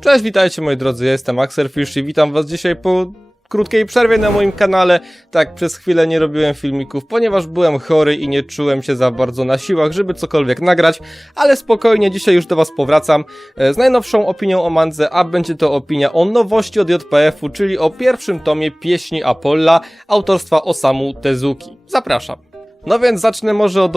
Cześć, witajcie moi drodzy, jestem Axelfish i witam was dzisiaj po krótkiej przerwie na moim kanale. Tak, przez chwilę nie robiłem filmików, ponieważ byłem chory i nie czułem się za bardzo na siłach, żeby cokolwiek nagrać, ale spokojnie, dzisiaj już do was powracam e, z najnowszą opinią o Mandze, a będzie to opinia o nowości od JPF-u, czyli o pierwszym tomie Pieśni Apolla autorstwa Osamu Tezuki. Zapraszam. No więc zacznę może od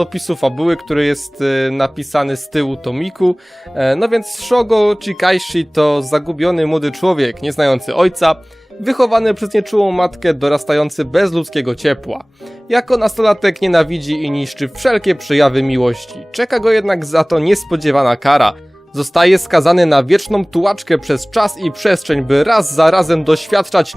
opisu fabuły, który jest e, napisany z tyłu tomiku. E, no więc Shogo Chikaishi to zagubiony młody człowiek, nieznający ojca, wychowany przez nieczułą matkę, dorastający bez ludzkiego ciepła. Jako nastolatek nienawidzi i niszczy wszelkie przejawy miłości. Czeka go jednak za to niespodziewana kara. Zostaje skazany na wieczną tułaczkę przez czas i przestrzeń, by raz za razem doświadczać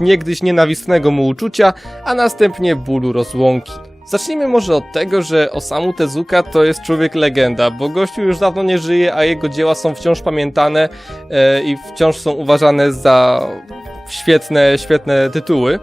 niegdyś nienawistnego mu uczucia, a następnie bólu rozłąki. Zacznijmy może od tego, że Osamu Tezuka to jest człowiek legenda, bo gościu już dawno nie żyje, a jego dzieła są wciąż pamiętane e, i wciąż są uważane za świetne, świetne tytuły.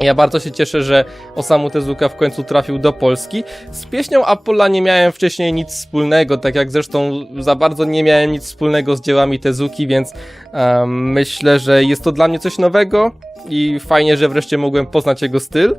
Ja bardzo się cieszę, że Osamu Tezuka w końcu trafił do Polski. Z pieśnią Apolla nie miałem wcześniej nic wspólnego, tak jak zresztą za bardzo nie miałem nic wspólnego z dziełami Tezuki, więc um, myślę, że jest to dla mnie coś nowego i fajnie, że wreszcie mogłem poznać jego styl.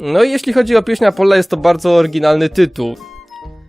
No i jeśli chodzi o pieśń Apolla, jest to bardzo oryginalny tytuł.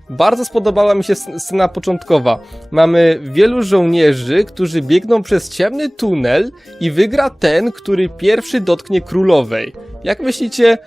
Bardzo spodobała mi się sc- scena początkowa. Mamy wielu żołnierzy, którzy biegną przez ciemny tunel i wygra ten, który pierwszy dotknie królowej. Jak myślicie,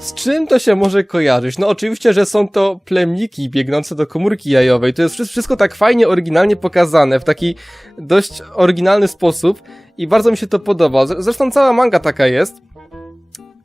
z czym to się może kojarzyć? No oczywiście, że są to plemniki biegnące do komórki jajowej. To jest wszy- wszystko tak fajnie, oryginalnie pokazane, w taki dość oryginalny sposób i bardzo mi się to podoba. Zresztą cała manga taka jest.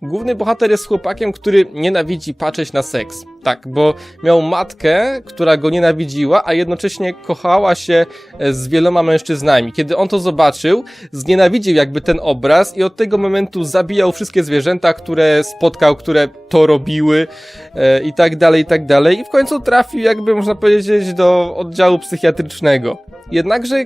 Główny bohater jest chłopakiem, który nienawidzi patrzeć na seks. Tak, bo miał matkę, która go nienawidziła, a jednocześnie kochała się e, z wieloma mężczyznami. Kiedy on to zobaczył, znienawidził jakby ten obraz i od tego momentu zabijał wszystkie zwierzęta, które spotkał, które to robiły e, i tak dalej, i tak dalej. I w końcu trafił jakby, można powiedzieć, do oddziału psychiatrycznego. Jednakże,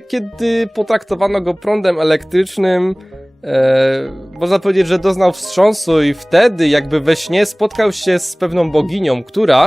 kiedy potraktowano go prądem elektrycznym, można powiedzieć, że doznał wstrząsu i wtedy jakby we śnie spotkał się z pewną boginią, która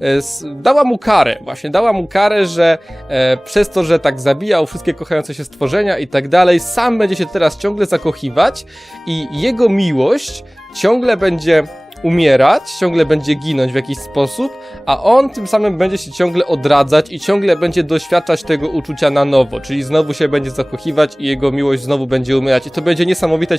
e, dała mu karę, właśnie dała mu karę, że e, przez to, że tak zabijał wszystkie kochające się stworzenia i tak dalej, sam będzie się teraz ciągle zakochiwać i jego miłość ciągle będzie umierać, ciągle będzie ginąć w jakiś sposób, a on tym samym będzie się ciągle odradzać i ciągle będzie doświadczać tego uczucia na nowo, czyli znowu się będzie zakochiwać i jego miłość znowu będzie umierać i to będzie niesamowite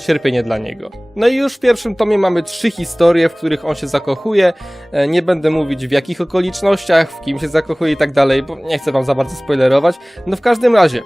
cierpienie dla niego. No i już w pierwszym tomie mamy trzy historie, w których on się zakochuje, E, nie będę mówić w jakich okolicznościach, w kim się zakochuje i tak dalej, bo nie chcę wam za bardzo spoilerować, no w każdym razie,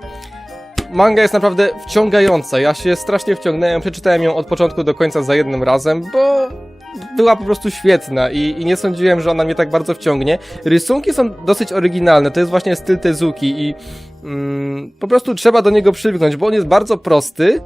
Manga jest naprawdę wciągająca. Ja się strasznie wciągnąłem, przeczytałem ją od początku do końca za jednym razem, bo była po prostu świetna i, i nie sądziłem, że ona mnie tak bardzo wciągnie. Rysunki są dosyć oryginalne, to jest właśnie styl Tezuki i mm, po prostu trzeba do niego przywyknąć, bo on jest bardzo prosty,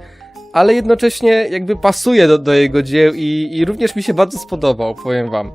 ale jednocześnie jakby pasuje do, do jego dzieł i, i również mi się bardzo spodobał, powiem wam.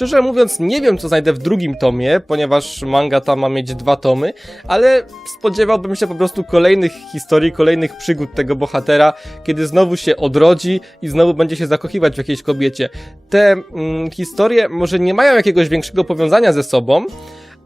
Szczerze mówiąc, nie wiem, co znajdę w drugim tomie, ponieważ manga ta ma mieć dwa tomy, ale spodziewałbym się po prostu kolejnych historii, kolejnych przygód tego bohatera, kiedy znowu się odrodzi i znowu będzie się zakochiwać w jakiejś kobiecie. Te mm, historie może nie mają jakiegoś większego powiązania ze sobą,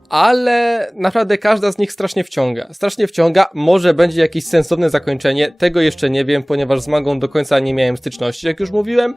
ale naprawdę każda z nich strasznie wciąga. Strasznie wciąga, może będzie jakieś sensowne zakończenie, tego jeszcze nie wiem, ponieważ z mangą do końca nie miałem styczności, jak już mówiłem.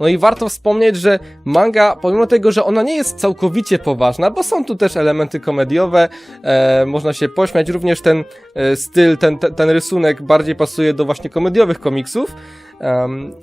No i warto wspomnieć, że manga, pomimo tego, że ona nie jest całkowicie poważna, bo są tu też elementy komediowe, e, można się pośmiać, również ten e, styl, ten, ten, ten rysunek bardziej pasuje do właśnie komediowych komiksów,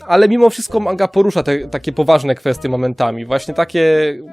ale mimo wszystko manga porusza te takie poważne kwestie momentami, właśnie takie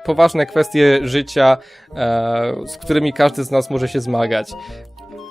poważne kwestie życia, e, z którymi każdy z nas może się zmagać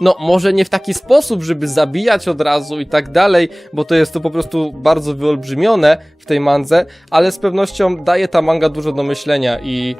no może nie w taki sposób, żeby zabijać od razu i tak dalej, bo to jest to po prostu bardzo wyolbrzymione w tej mandze, ale z pewnością daje ta manga dużo do myślenia i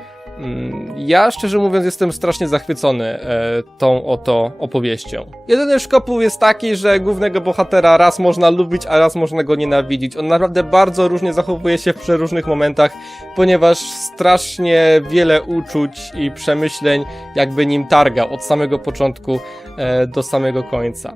ja szczerze mówiąc jestem strasznie zachwycony e, tą oto opowieścią. Jedyny szkopuł jest taki, że głównego bohatera raz można lubić, a raz można go nienawidzić. On naprawdę bardzo różnie zachowuje się w przeróżnych momentach, ponieważ strasznie wiele uczuć i przemyśleń jakby nim targał od samego początku e, do samego końca.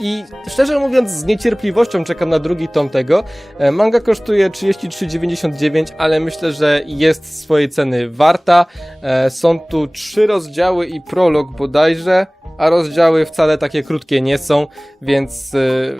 I szczerze mówiąc, z niecierpliwością czekam na drugi tom tego. E, Manga kosztuje 33,99, ale myślę, że jest swojej ceny warta. E, Są tu trzy rozdziały i prolog bodajże. a rozdziały wcale takie krótkie nie są, więc y,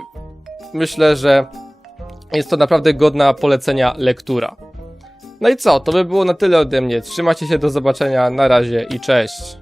myślę, że jest to naprawdę godna polecenia lektura. No i co, to by było na tyle ode mnie. Trzymajcie się, do zobaczenia, na razie i cześć.